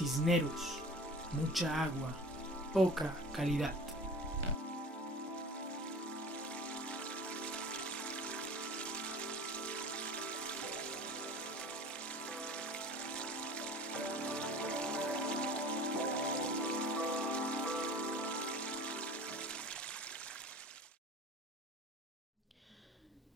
Cisneros, mucha agua, poca calidad.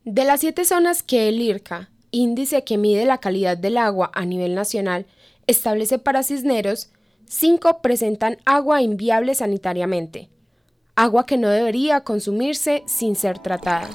De las siete zonas que el IRCA, índice que mide la calidad del agua a nivel nacional, establece para Cisneros, cinco presentan agua inviable sanitariamente, agua que no debería consumirse sin ser tratada.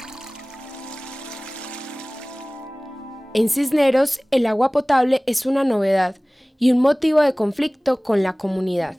En Cisneros, el agua potable es una novedad y un motivo de conflicto con la comunidad.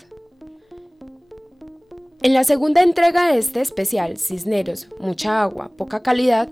En la segunda entrega de este especial, Cisneros, mucha agua, poca calidad,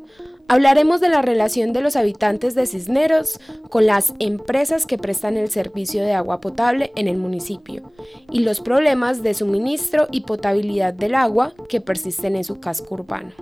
Hablaremos de la relación de los habitantes de Cisneros con las empresas que prestan el servicio de agua potable en el municipio y los problemas de suministro y potabilidad del agua que persisten en su casco urbano.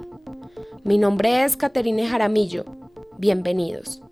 Mi nombre es Caterine Jaramillo. Bienvenidos.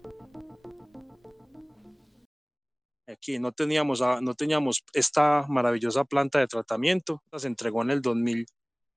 Aquí no teníamos, no teníamos esta maravillosa planta de tratamiento. Se entregó en el 2000,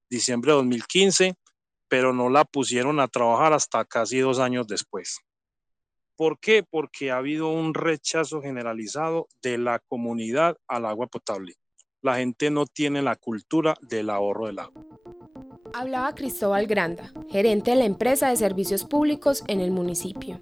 diciembre de 2015 pero no la pusieron a trabajar hasta casi dos años después. ¿Por qué? Porque ha habido un rechazo generalizado de la comunidad al agua potable. La gente no tiene la cultura del ahorro del agua. Hablaba Cristóbal Granda, gerente de la empresa de servicios públicos en el municipio.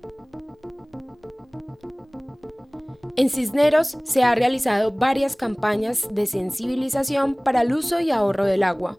En Cisneros se han realizado varias campañas de sensibilización para el uso y ahorro del agua,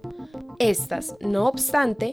estas, no obstante,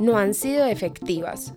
no han sido efectivas.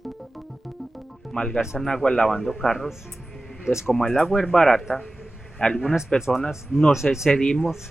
Malgastan agua lavando carros. Entonces, como el agua es barata, algunas personas nos excedimos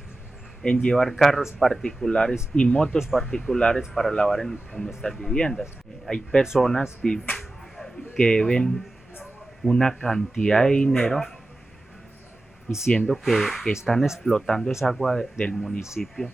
en llevar carros particulares y motos particulares para lavar en, nuestras viviendas. Hay personas que, ven una cantidad de dinero diciendo que, que están explotando esa agua del municipio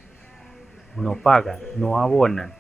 no pagan, no abonan.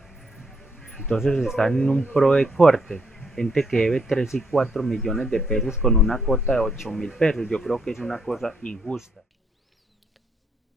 Entonces están en un pro de corte. Gente que debe 3 y 4 millones de pesos con una cuota de 8 mil pesos. Yo creo que es una cosa injusta.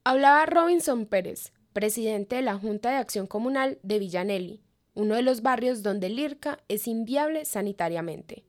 Hablaba Robinson Pérez, presidente de la Junta de Acción Comunal de Villanelli, uno de los barrios donde el IRCA es inviable sanitariamente.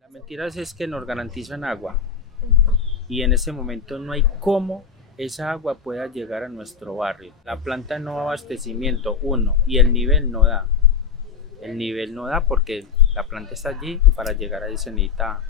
La mentira es que nos garantizan agua y en ese momento no hay cómo esa agua pueda llegar a nuestro barrio. La planta no abastecimiento, uno, y el nivel no da. El nivel no da porque la planta está allí y para llegar ahí se necesita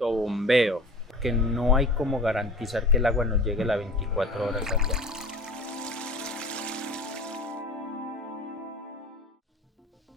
bombeo, que no hay como garantizar que el agua nos llegue las 24 horas allá.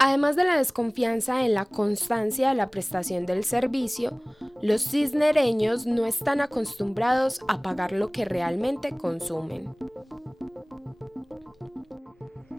Además de la desconfianza en la constancia de la prestación del servicio, los cisnereños no están acostumbrados a pagar lo que realmente consumen.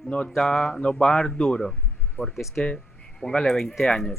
Nos, da, nos va a dar duro, porque es que, póngale 20 años,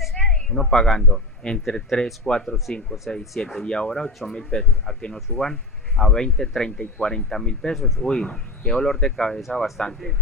uno pagando entre 3, 4, 5, 6, 7 y ahora 8 mil pesos, a que nos suban a 20, 30 y 40 mil pesos. Uy, qué dolor de cabeza bastante.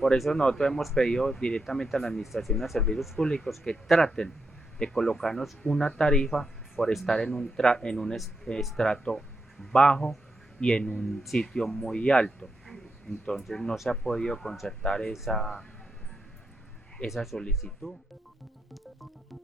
Por eso nosotros hemos pedido directamente a la Administración de Servicios Públicos que traten de colocarnos una tarifa por estar en un, en un estrato bajo y en un sitio muy alto. Entonces no se ha podido concertar esa, esa solicitud.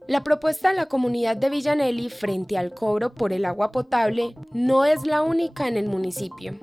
La propuesta de la comunidad de Villanelli frente al cobro por el agua potable no es la única en el municipio.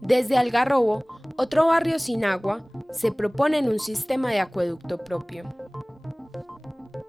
Desde Algarrobo, otro barrio sin agua, se propone un sistema de acueducto propio.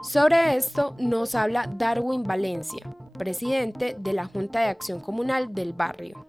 Sobre esto nos habla Darwin Valencia, presidente de la Junta de Acción Comunal del barrio.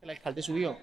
El alcalde subió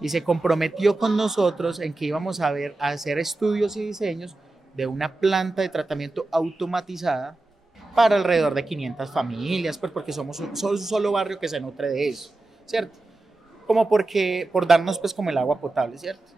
y se comprometió con nosotros en que íbamos a ver a hacer estudios y diseños de una planta de tratamiento automatizada para alrededor de 500 familias, pues porque somos un, solo barrio que se nutre de eso, ¿cierto? Como porque, por darnos pues como el agua potable, ¿cierto?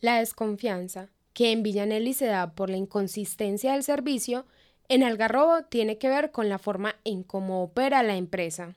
La desconfianza que en Villanelli se da por la inconsistencia del servicio, en Algarrobo tiene que ver con la forma en cómo opera la empresa.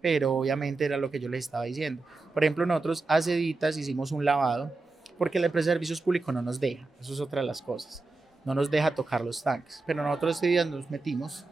Pero obviamente era lo que yo les estaba diciendo. Por ejemplo, nosotros hace días hicimos un lavado porque la empresa de servicios públicos no nos deja, eso es otra de las cosas, no nos deja tocar los tanques, pero nosotros este día nos metimos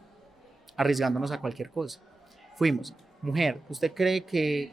arriesgándonos a cualquier cosa. Fuimos, mujer, ¿usted cree que,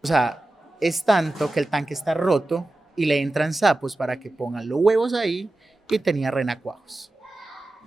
o sea, es tanto que el tanque está roto y le entran sapos para que pongan los huevos ahí y tenía renacuajos?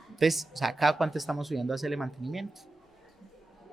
Entonces, o sea, cada cuánto estamos subiendo a hacerle mantenimiento.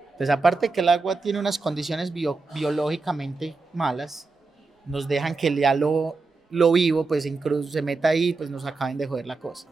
Entonces, aparte que el agua tiene unas condiciones biológicamente malas, nos dejan que ya lo, lo vivo, pues incluso se meta ahí, pues nos acaben de joder la cosa.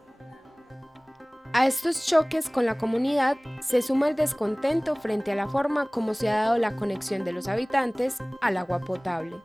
A estos choques con la comunidad se suma el descontento frente a la forma como se ha dado la conexión de los habitantes al agua potable.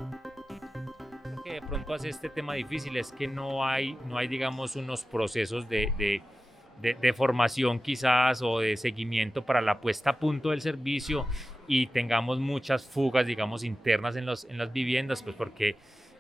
De pronto hace este tema difícil es que no hay, no hay digamos, unos procesos de, de, de, formación quizás o de seguimiento para la puesta a punto del servicio y tengamos muchas fugas, digamos, internas en, los, en las viviendas, pues porque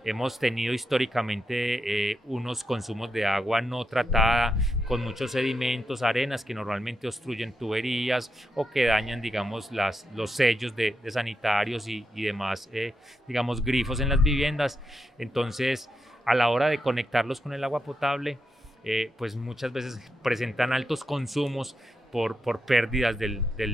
hemos tenido históricamente eh, unos consumos de agua no tratada con muchos sedimentos, arenas que normalmente obstruyen tuberías o que dañan, digamos, los sellos de, sanitarios y, y demás, eh, digamos, grifos en las viviendas. Entonces, a la hora de conectarlos con el agua potable, eh, pues muchas veces presentan altos consumos por, pérdidas del, del,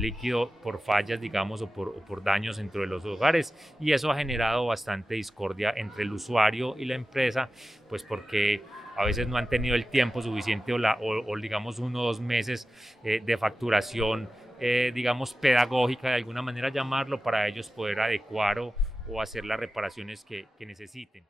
líquido, por fallas, digamos, o por, daños dentro de los hogares. Y eso ha generado bastante discordia entre el usuario y la empresa, pues porque a veces no han tenido el tiempo suficiente o, digamos, uno o dos meses eh, de facturación, eh, digamos, pedagógica, de alguna manera llamarlo, para ellos poder adecuar o, o hacer las reparaciones que, que necesiten.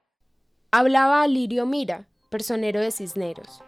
Hablaba Lirio Mira, personero de Cisneros.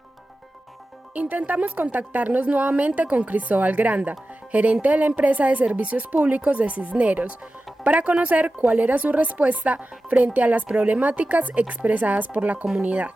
Intentamos contactarnos nuevamente con Cristóbal Granda, gerente de la empresa de servicios públicos de Cisneros, para conocer cuál era su respuesta frente a las problemáticas expresadas por la comunidad.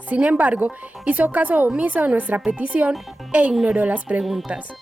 Sin embargo, hizo caso omiso a nuestra petición e ignoró las preguntas.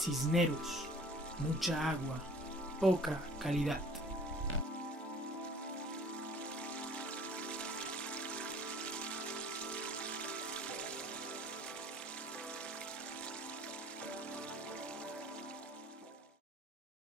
Cisneros, mucha agua, poca calidad.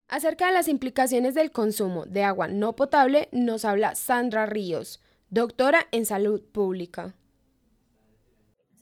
Acerca de las implicaciones del consumo de agua no potable nos habla Sandra Ríos, doctora en salud pública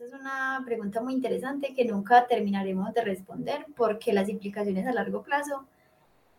es una pregunta muy interesante que nunca terminaremos de responder porque las implicaciones a largo plazo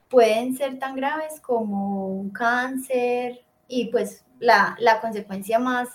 pueden ser tan graves como un cáncer y pues la, la consecuencia más,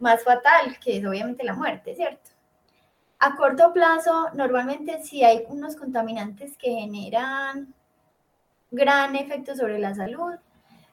más fatal, que es obviamente la muerte, ¿cierto? A corto plazo, normalmente si hay unos contaminantes que generan gran efecto sobre la salud,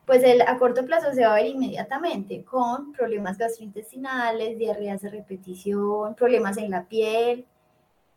pues el, a corto plazo se va a ver inmediatamente con problemas gastrointestinales, diarreas de repetición, problemas en la piel.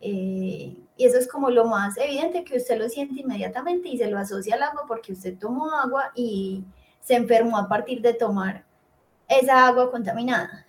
Eh, y eso es como lo más evidente que usted lo siente inmediatamente y se lo asocia al agua porque usted tomó agua y se enfermó a partir de tomar esa agua contaminada.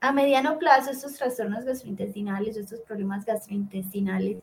A mediano plazo, estos trastornos gastrointestinales, estos problemas gastrointestinales,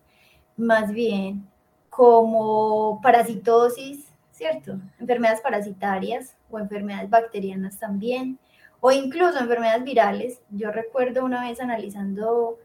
más bien como parasitosis, ¿cierto? Enfermedades parasitarias o enfermedades bacterianas también, o incluso enfermedades virales. Yo recuerdo una vez analizando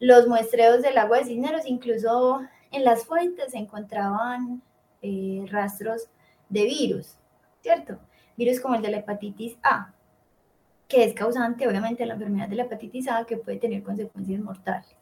los muestreos del agua de Cisneros, incluso en las fuentes se encontraban eh, rastros de virus, ¿cierto? Virus como el de la hepatitis A, que es causante obviamente de la enfermedad de la hepatitis A, que puede tener consecuencias mortales.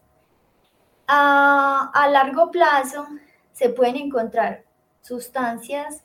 A, a largo plazo se pueden encontrar sustancias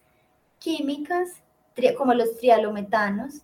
químicas como los trialometanos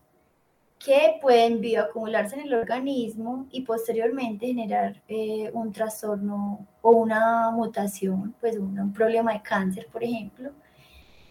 que pueden bioacumularse en el organismo y posteriormente generar eh, un trastorno o una mutación, pues un, un, problema de cáncer, por ejemplo,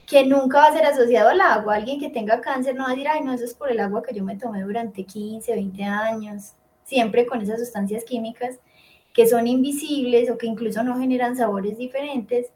que nunca va a ser asociado al agua. Alguien que tenga cáncer no va a decir, ay, no, eso es por el agua que yo me tomé durante 15, 20 años, siempre con esas sustancias químicas que son invisibles o que incluso no generan sabores diferentes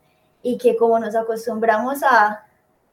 y que como nos acostumbramos a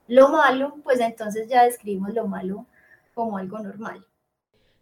lo malo, pues entonces ya describimos lo malo como algo normal.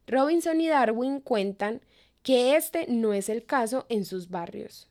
Robinson y Darwin cuentan que este no es el caso en sus barrios.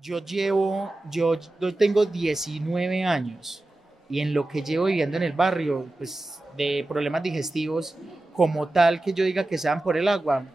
Yo llevo, yo, tengo 19 años y en lo que llevo viviendo en el barrio, pues de problemas digestivos como tal que yo diga que sean por el agua,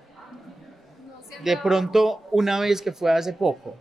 de pronto una vez que fue hace poco,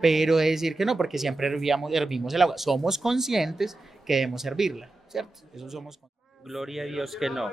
pero decir que no, porque siempre hervíamos, hervimos el agua. Somos conscientes que debemos servirla, ¿cierto? Eso somos Gloria a Dios que no.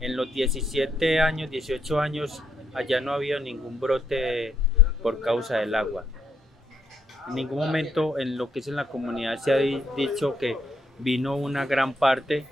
En los 17 años, 18 años, allá no ha habido ningún brote por causa del agua. En ningún momento en lo que es en la comunidad se ha dicho que vino una gran parte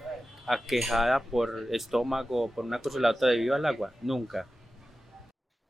aquejada por estómago o por una cosa o la otra debido al agua. Nunca.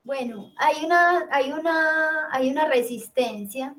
Bueno, hay una, hay una, hay una resistencia.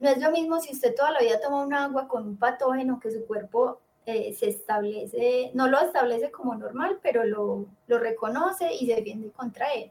No es lo mismo si usted toda la vida toma un agua con un patógeno que su cuerpo eh, se establece, no lo establece como normal, pero lo, lo reconoce y se defiende contra él.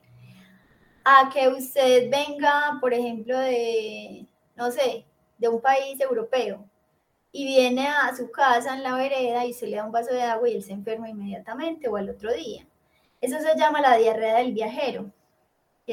A que usted venga, por ejemplo, de, no sé, de un país europeo y viene a su casa en la vereda y se le da un vaso de agua y él se enferma inmediatamente o al otro día. Eso se llama la diarrea del viajero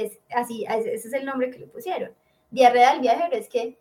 es así, ese es el nombre que le pusieron. Diarrea del viajero es que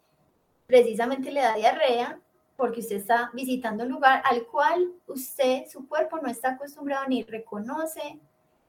precisamente le da diarrea porque usted está visitando un lugar al cual usted, su cuerpo no está acostumbrado ni reconoce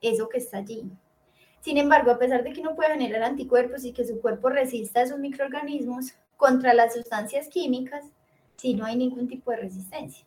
eso que está allí. Sin embargo, a pesar de que no puede generar anticuerpos y que su cuerpo resista a esos microorganismos contra las sustancias químicas, si no hay ningún tipo de resistencia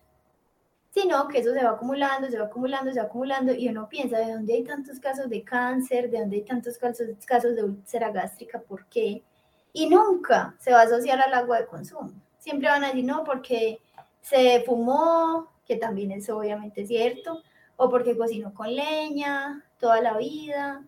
sino que eso se va acumulando, se va acumulando, se va acumulando y uno piensa de dónde hay tantos casos de cáncer, de dónde hay tantos casos, casos de úlcera gástrica, ¿por qué? Y nunca se va a asociar al agua de consumo. Siempre van a decir, no, porque se fumó, que también es obviamente cierto, o porque cocinó con leña toda la vida.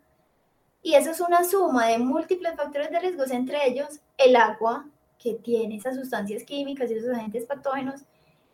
Y eso es una suma de múltiples factores de riesgos, entre ellos el agua, que tiene esas sustancias químicas y esos agentes patógenos,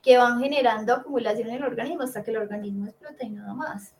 que van generando acumulación en el organismo hasta que el organismo explota y nada más.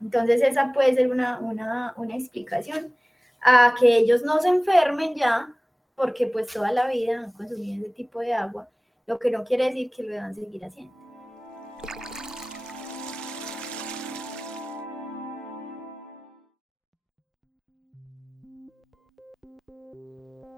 Entonces esa puede ser una, una, una explicación a que ellos no se enfermen ya, porque pues toda la vida han consumido ese tipo de agua, lo que no quiere decir que lo deban seguir haciendo.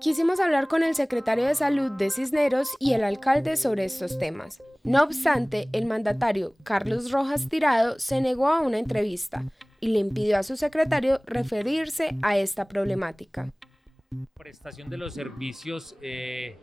Quisimos hablar con el secretario de Salud de Cisneros y el alcalde sobre estos temas. No obstante, el mandatario Carlos Rojas Tirado se negó a una entrevista y le impidió a su secretario referirse a esta problemática. Prestación de los servicios eh,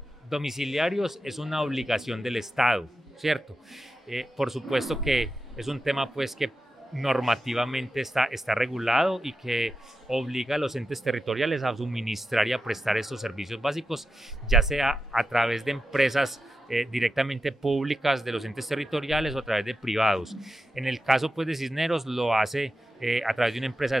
domiciliarios es una obligación del Estado, ¿cierto? Eh, por supuesto que es un tema pues que normativamente está, está regulado y que obliga a los entes territoriales a suministrar y a prestar estos servicios básicos, ya sea a través de empresas eh, directamente públicas de los entes territoriales o a través de privados. En el caso pues, de Cisneros lo hace eh, a través de una empresa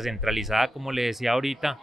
centralizada, como le decía ahorita.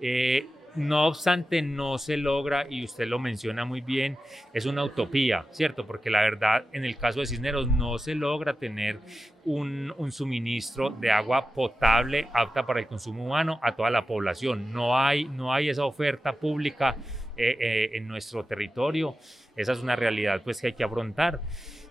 Eh, no obstante, no se logra, y usted lo menciona muy bien, es una utopía, ¿cierto? Porque la verdad, en el caso de Cisneros, no se logra tener un, suministro de agua potable apta para el consumo humano a toda la población. No hay, no hay esa oferta pública eh, eh, en nuestro territorio. Esa es una realidad pues, que hay que afrontar.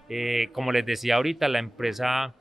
Eh, como les decía ahorita, la empresa,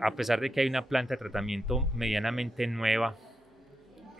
a pesar de que hay una planta de tratamiento medianamente nueva,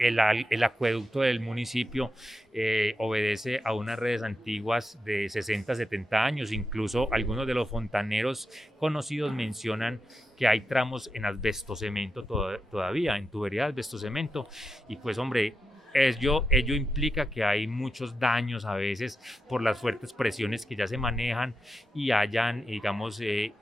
el, acueducto del municipio eh, obedece a unas redes antiguas de 60, 70 años. Incluso algunos de los fontaneros conocidos mencionan que hay tramos en asbestocemento todavía, en tubería de asbestocemento. Y pues hombre, ello, ello implica que hay muchos daños a veces por las fuertes presiones que ya se manejan y hayan, digamos, eh,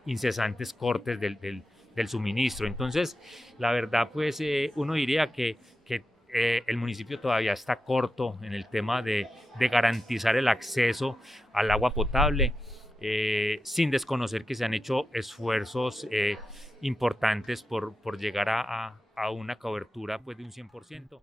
incesantes cortes del, suministro. Entonces, la verdad, pues eh, uno diría que, que eh, el municipio todavía está corto en el tema de, garantizar el acceso al agua potable, eh, sin desconocer que se han hecho esfuerzos eh, importantes por, llegar a, a, una cobertura pues, de un 100%.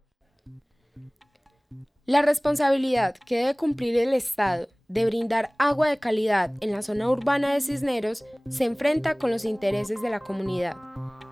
La responsabilidad que debe cumplir el Estado de brindar agua de calidad en la zona urbana de Cisneros se enfrenta con los intereses de la comunidad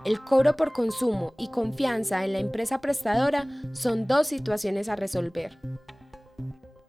el cobro por consumo y confianza en la empresa prestadora son dos situaciones a resolver.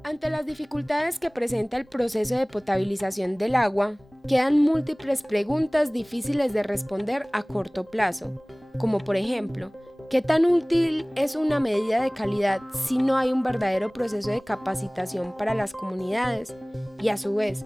Ante las dificultades que presenta el proceso de potabilización del agua, quedan múltiples preguntas difíciles de responder a corto plazo, como por ejemplo, ¿qué tan útil es una medida de calidad si no hay un verdadero proceso de capacitación para las comunidades? Y a su vez,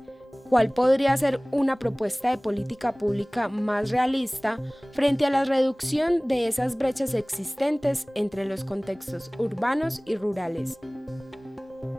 cuál podría ser una propuesta de política pública más realista frente a la reducción de esas brechas existentes entre los contextos urbanos y rurales.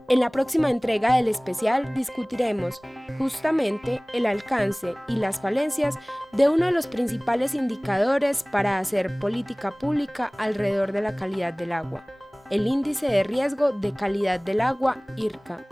En la próxima entrega del especial discutiremos justamente el alcance y las falencias de uno de los principales indicadores para hacer política pública alrededor de la calidad del agua, el índice de riesgo de calidad del agua IRCA,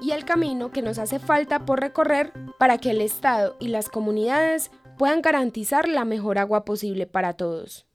y el camino que nos hace falta por recorrer para que el Estado y las comunidades puedan garantizar la mejor agua posible para todos.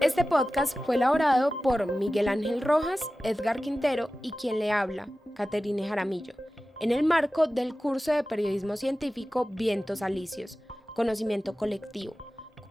Este podcast fue elaborado por Miguel Ángel Rojas, Edgar Quintero y quien le habla, Caterine Jaramillo, en el marco del curso de periodismo científico Vientos Alicios, conocimiento colectivo,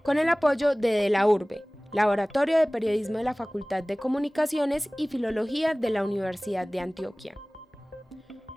con el apoyo de De la Urbe, Laboratorio de Periodismo de la Facultad de Comunicaciones y Filología de la Universidad de Antioquia.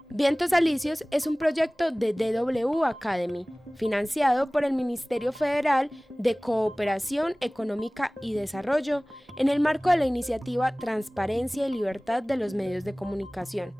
Vientos Alicios es un proyecto de DW Academy, financiado por el Ministerio Federal de Cooperación Económica y Desarrollo en el marco de la iniciativa Transparencia y Libertad de los Medios de Comunicación.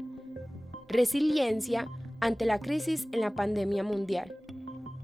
Resiliencia ante la crisis en la pandemia mundial.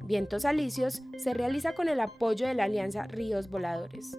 Vientos Alicios se realiza con el apoyo de la Alianza Ríos Voladores.